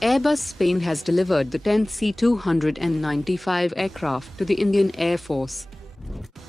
Airbus Spain has delivered the 10th C-295 aircraft to the Indian Air Force.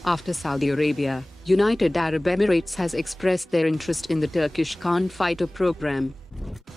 After Saudi Arabia, United Arab Emirates has expressed their interest in the Turkish KAAN fighter program.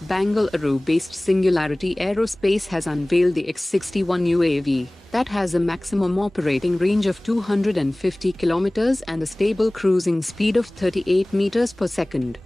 Bangalore-based Cingularity Aerospace has unveiled the X-61 UAV that has a maximum operating range of 250 kilometers and a stable cruising speed of 38 meters per second.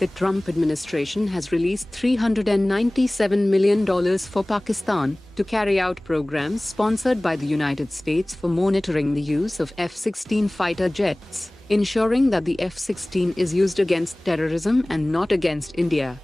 The Trump administration has released $397 million for Pakistan to carry out programs sponsored by the United States for monitoring the use of F-16 fighter jets, ensuring that the F-16 is used against terrorism and not against India.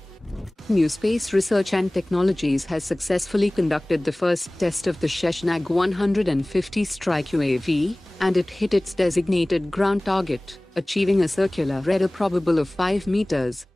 New Space Research and Technologies has successfully conducted the first test of the Sheshnaag 150 strike UAV, and it hit its designated ground target, achieving a circular error probable of 5 meters.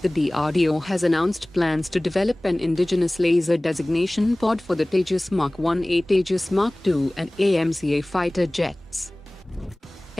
The DRDO has announced plans to develop an indigenous laser designation pod for the Tejas Mark 1A Tejas Mark II and AMCA fighter jets.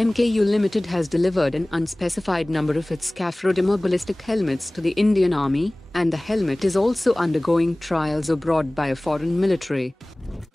MKU Limited has delivered an unspecified number of its Scafrod ballistic helmets to the Indian Army, and the helmet is also undergoing trials abroad by a foreign military.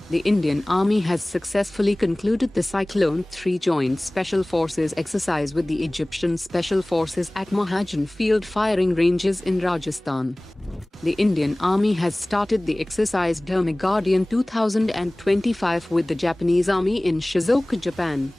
The Indian Army has successfully concluded the Cyclone 3 Joint Special Forces exercise with the Egyptian Special Forces at Mahajan Field firing ranges in Rajasthan. The Indian Army has started the exercise Dharma Guardian 2025 with the Japanese Army in Shizuoka, Japan.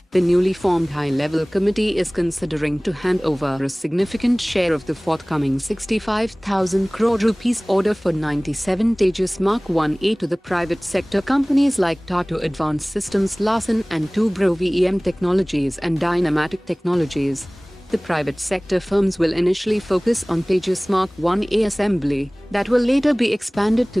The newly formed high-level committee is considering to hand over a significant share of the forthcoming 65,000 crore rupees order for 97 Tejas Mark 1A to the private sector companies like Tata Advanced Systems Larsen and Toubro VEM Technologies and Dynamatic Technologies. The private sector firms will initially focus on Tejas Mark 1A assembly, that will later be expanded to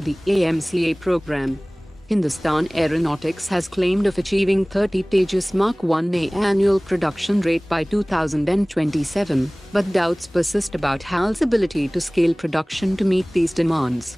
the AMCA program. Hindustan Aeronautics has claimed of achieving 30 Tejas Mark 1A annual production rate by 2027, but doubts persist about HAL's ability to scale production to meet these demands.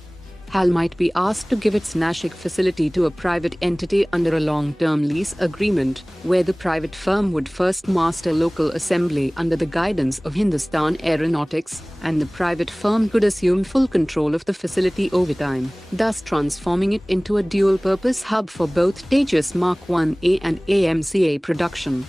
HAL might be asked to give its Nashik facility to a private entity under a long-term lease agreement, where the private firm would first master local assembly under the guidance of Hindustan Aeronautics, and the private firm could assume full control of the facility over time, thus transforming it into a dual-purpose hub for both Tejas Mark 1A and AMCA production.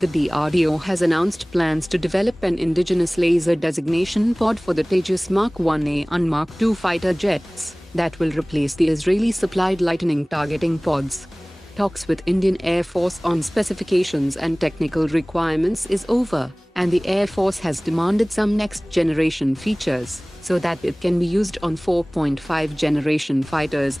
The DRDO has announced plans to develop an indigenous laser designation pod for the Tejas Mark 1A and Mark II fighter jets that will replace the Israeli-supplied Litening targeting pods. Talks with Indian Air Force on specifications and technical requirements is over, and the Air Force has demanded some next-generation features, so that it can be used on 4.5 generation fighters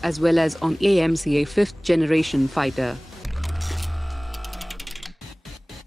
as well as on AMCA 5th generation fighter.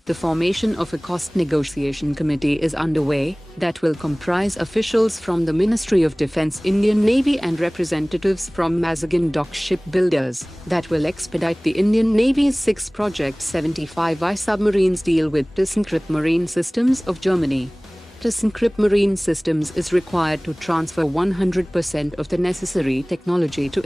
The formation of a cost negotiation committee is underway that will comprise officials from the Ministry of Defense Indian Navy and representatives from Mazagon Dock shipbuilders that will expedite the Indian Navy's 6 Project 75I submarines deal with ThyssenKrupp Marine Systems of Germany. ThyssenKrupp Marine Systems is required to transfer 100% of the necessary technology to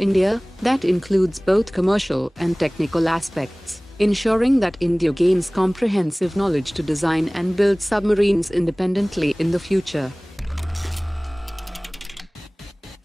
India, that includes both commercial and technical aspects ensuring that India gains comprehensive knowledge to design and build submarines independently in the future.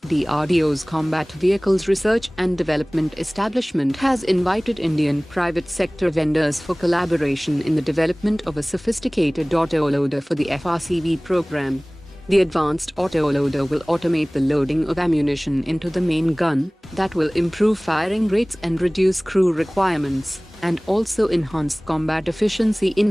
The DRDO's Combat Vehicles Research and Development Establishment has invited Indian private sector vendors for collaboration in the development of a sophisticated autoloader for the FRCV program. The advanced autoloader will automate the loading of ammunition into the main gun, that will improve firing rates and reduce crew requirements and also enhance combat efficiency in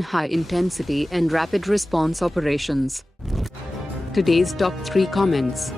high-intensity and rapid response operations. Today's top 3 comments.